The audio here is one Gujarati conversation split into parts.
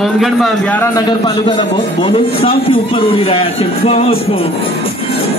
સોનગઢમાં વ્યારા નગરપાલિકાના બોલું સૌથી ઉપર ઉડી રહ્યા છે. પહોંચો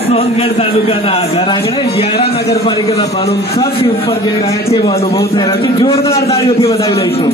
સોનગઢ તાલુકાના ઘર આગળ વ્યારા નગરપાલિકાના બાલુન સૌથી ઉપર જઈ રહ્યા છે એવો અનુભવ થઈ રહ્યો છે. જોરદાર તાળીઓથી વધાવી લઈશું.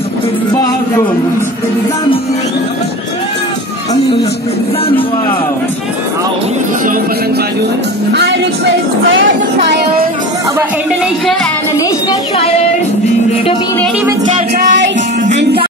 બહુ વાવ. આવો. સૌ પતંગ બાજુ.